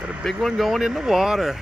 Got a big one going in the water.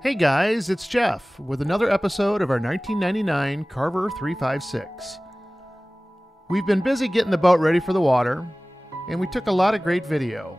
Hey guys, it's Jeff with another episode of our 1999 Carver 356. We've been busy getting the boat ready for the water, and we took a lot of great video,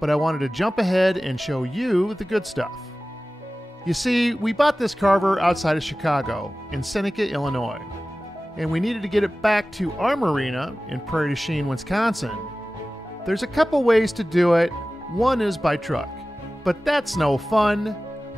but I wanted to jump ahead and show you the good stuff. You see, we bought this Carver outside of Chicago, in Seneca, Illinois, and we needed to get it back to our marina in Prairie du Chien, Wisconsin. There's a couple ways to do it. One is by truck, but that's no fun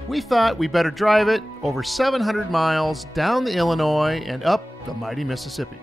we thought we better drive it over 700 miles down the Illinois and up the mighty Mississippi.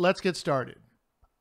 Let's get started.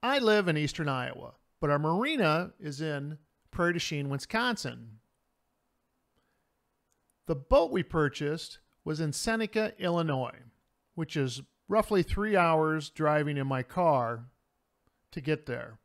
I live in eastern Iowa, but our marina is in Prairie du Chien, Wisconsin, the boat we purchased was in Seneca, Illinois, which is roughly three hours driving in my car to get there.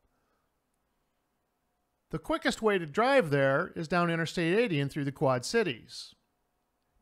The quickest way to drive there is down Interstate 80 and through the Quad Cities.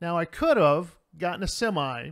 Now, I could have gotten a semi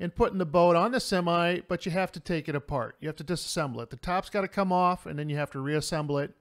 and putting the boat on the semi, but you have to take it apart. You have to disassemble it. The top's got to come off, and then you have to reassemble it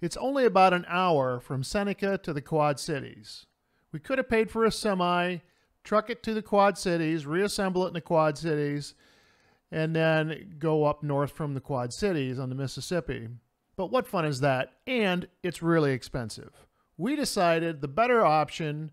it's only about an hour from Seneca to the Quad Cities. We could have paid for a semi, truck it to the Quad Cities, reassemble it in the Quad Cities, and then go up north from the Quad Cities on the Mississippi. But what fun is that? And it's really expensive. We decided the better option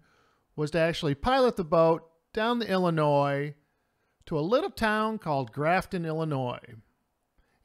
was to actually pilot the boat down the Illinois to a little town called Grafton, Illinois,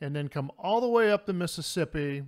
and then come all the way up the Mississippi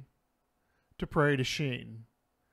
to Prairie du Chien.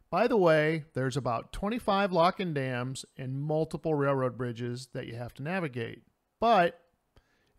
By the way, there's about 25 lock and dams and multiple railroad bridges that you have to navigate. But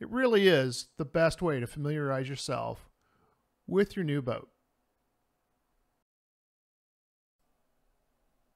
it really is the best way to familiarize yourself with your new boat.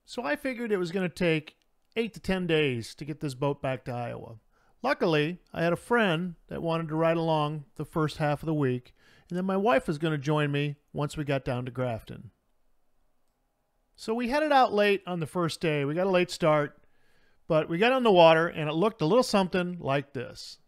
So I figured it was going to take 8 to 10 days to get this boat back to Iowa. Luckily, I had a friend that wanted to ride along the first half of the week, and then my wife was going to join me once we got down to Grafton. So we headed out late on the first day. We got a late start, but we got on the water and it looked a little something like this.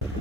There's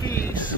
geese.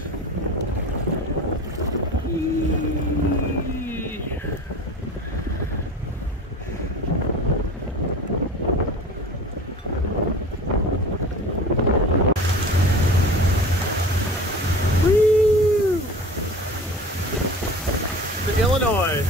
Illinois.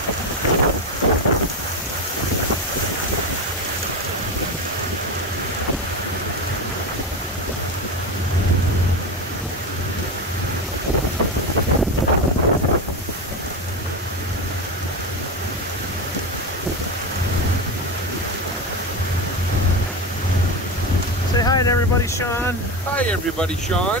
Say hi to everybody, Sean. Hi, everybody, Sean.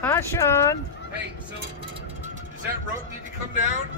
Hi, Sean. Hey, so does that rope need to come down?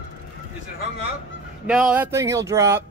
Is it hung up? No, that thing he'll drop.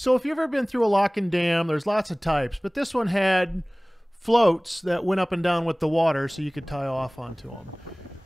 So if you've ever been through a lock and dam, there's lots of types, but this one had floats that went up and down with the water so you could tie off onto them.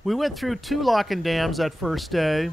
We went through two lock and dams that first day.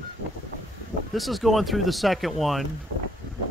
This is going through the second one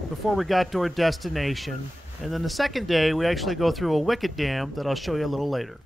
before we got to our destination. And then the second day, we actually go through a wicket dam that I'll show you a little later.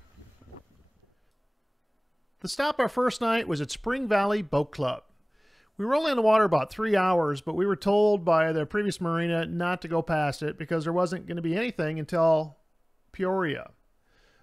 The stop our first night was at Spring Valley Boat Club. We were only in the water about three hours, but we were told by the previous marina not to go past it because there wasn't going to be anything until Peoria.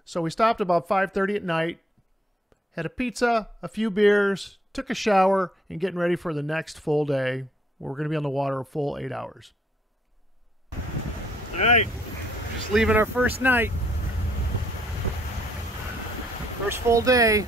So we stopped about 5:30 at night, had a pizza, a few beers, took a shower, and getting ready for the next full day. We're going to be on the water a full eight hours. All right, just leaving our first night. First full day.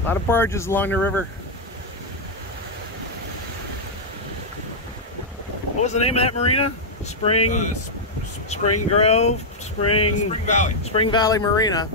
A lot of barges along the river. What was the name of that marina? Spring, Uh, s- Spring Grove, Spring, Spring Valley. Spring Valley Marina.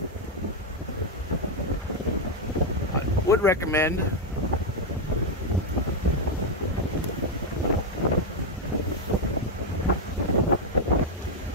I would recommend.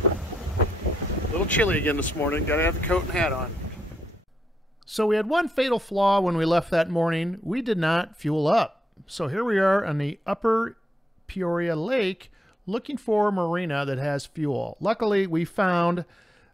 A little chilly again this morning. Got to have the coat and hat on. So we had one fatal flaw when we left that morning. We did not fuel up. So here we are on the upper Peoria Lake looking for a marina that has fuel. Luckily, we found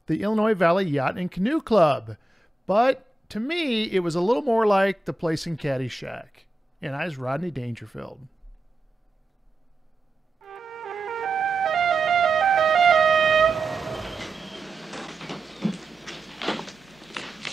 the Illinois Valley Yacht and Canoe Club. But to me, it was a little more like the place in Caddyshack. And I was Rodney Dangerfield.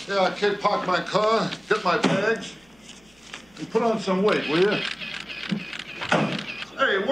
Yeah, I can't park my car, get my bags, and put on some weight, will you?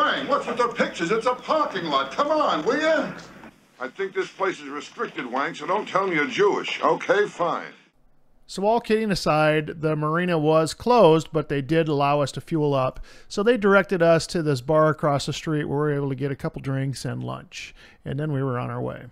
Hey, what's with the pictures? It's a parking lot. Come on, will you? I think this place is restricted, Wang, so don't tell me you're Jewish. Okay, fine. So, all kidding aside, the marina was closed, but they did allow us to fuel up. So, they directed us to this bar across the street where we were able to get a couple drinks and lunch. And then we were on our way.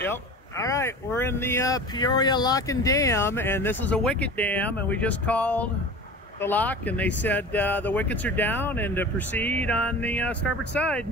Yep. All right, we're in the uh, Peoria Lock and Dam, and this is a wicket dam, and we just called the lock, and they said uh, the wickets are down and to proceed on the uh, starboard side.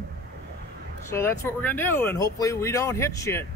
So that's what we're gonna do, and hopefully we don't hit shit.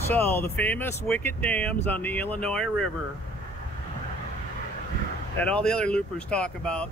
So the famous wicket dams on the Illinois River that all the other loopers talk about.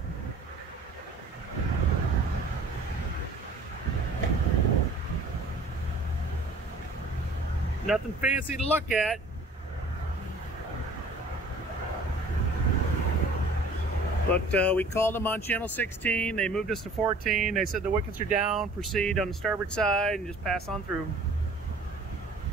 Nothing fancy to look at. But uh, we called them on channel 16. They moved us to 14. They said the wickets are down. Proceed on the starboard side and just pass on through.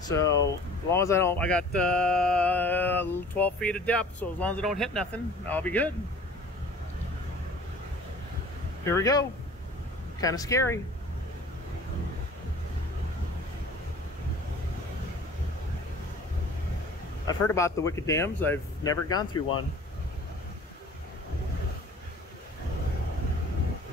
So as long as I don't, I got uh, 12 feet of depth. So as long as I don't hit nothing, I'll be good. Here we go. Kind of scary. I've heard about the wicket dams. I've never gone through one.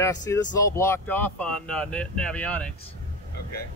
Yeah, see, this is all blocked off on uh, Na- Navionics. Okay.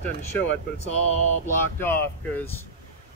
Doesn't show it, but it's all blocked off because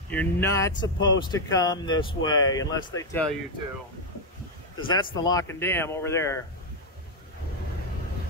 you're not supposed to come this way unless they tell you to. Because that's the lock and dam over there.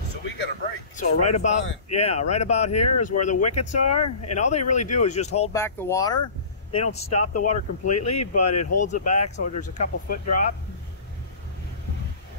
So we got a break. So right about yeah, right about here is where the wickets are, and all they really do is just hold back the water. They don't stop the water completely, but it holds it back so there's a couple foot drop.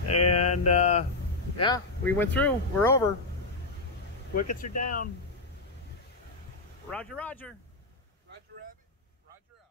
And uh, yeah, we went through. We're over. Wickets are down. Roger, Roger. Roger Rabbit. Roger out.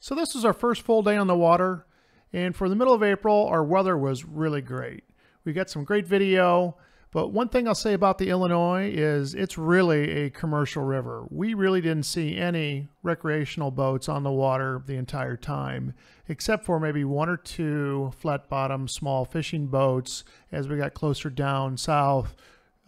So this was our first full day on the water, and for the middle of April, our weather was really great. We got some great video, but one thing I'll say about the Illinois is it's really a commercial river. We really didn't see any recreational boats on the water the entire time, except for maybe one or two flat bottom small fishing boats as we got closer down south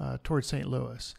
uh, towards St. Louis.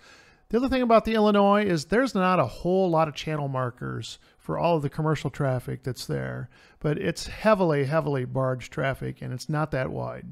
The other thing about the Illinois is there's not a whole lot of channel markers for all of the commercial traffic that's there, but it's heavily, heavily barge traffic and it's not that wide.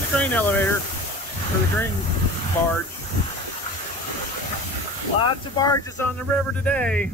The grain elevator for the grain barge. Lots of barges on the river today.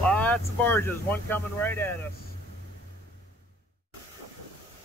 Lots of barges, one coming right at us.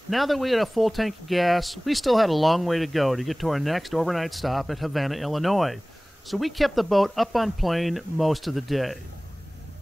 Now that we had a full tank of gas, we still had a long way to go to get to our next overnight stop at Havana, Illinois. So we kept the boat up on plane most of the day.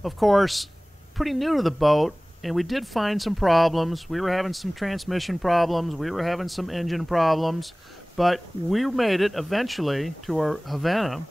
Of course, pretty new to the boat, and we did find some problems. We were having some transmission problems, we were having some engine problems, but we made it eventually to our Havana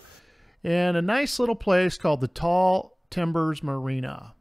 in a nice little place called the Tall Timbers Marina.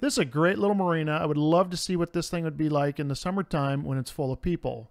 This is a great little marina. I would love to see what this thing would be like in the summertime when it's full of people.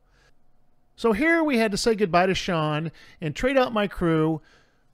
So here we had to say goodbye to Sean and trade out my crew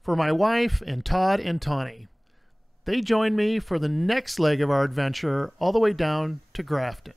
for my wife and Todd and Tawny they join me for the next leg of our adventure all the way down to Grafton.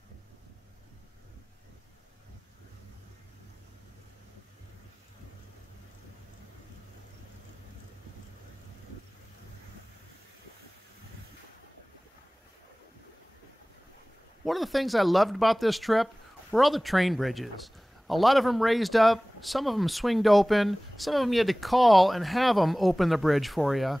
One of the things I loved about this trip were all the train bridges. A lot of them raised up, some of them swinged open, some of them you had to call and have them open the bridge for you.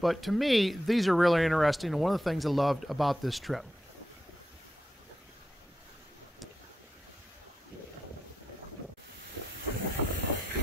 But to me, these are really interesting and one of the things I loved about this trip.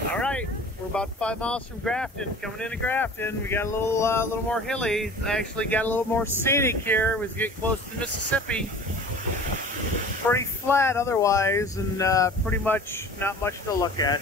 All right, we're about five miles from Grafton. Coming into Grafton, we got a little, uh, little more hilly. Actually, got a little more scenic here. We get close to Mississippi. Pretty flat otherwise, and uh, pretty much not much to look at.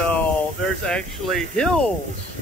So there's actually hills,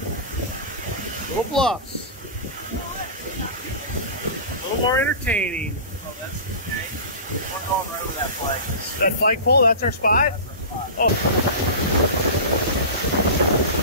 little bluffs, a little more entertaining. Oh, that's okay. We're going right over that flag. That flagpole, that's our spot? Oh.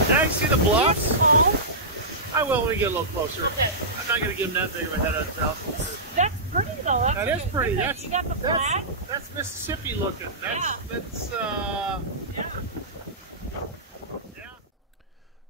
Now you see the bluffs? I will when we get a little closer. Okay. I'm not going to give them that big of a head on south. That's pretty though. That's That is good. pretty. Look That's, you got the flag. that's Mississippi looking. That's, Yeah. that's, uh, Yeah. yeah.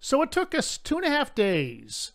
So it took us two and a half days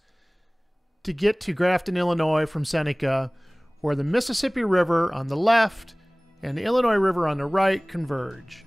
to get to Grafton, Illinois from Seneca, where the Mississippi River on the left and the Illinois River on the right converge.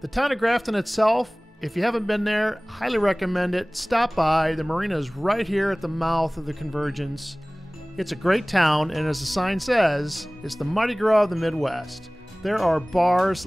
The town of Grafton itself, if you haven't been there, highly recommend it. Stop by. The marina is right here at the mouth of the convergence. It's a great town, and as the sign says, it's the Mardi Gras of the Midwest. There are bars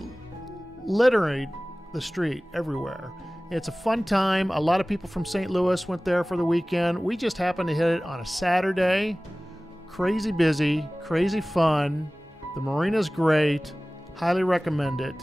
littering the street everywhere. It's a fun time. A lot of people from St. Louis went there for the weekend. We just happened to hit it on a Saturday. Crazy busy, crazy fun. The marina's great. Highly recommend it.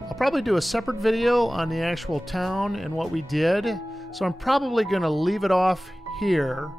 I'll probably do a separate video on the actual town and what we did. So I'm probably going to leave it off here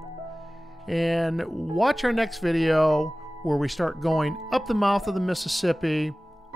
and watch our next video where we start going up the mouth of the Mississippi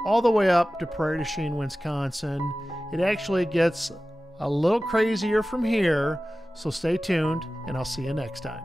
all the way up to Prairie du Chien, Wisconsin. It actually gets a little crazier from here, so stay tuned and I'll see you next time.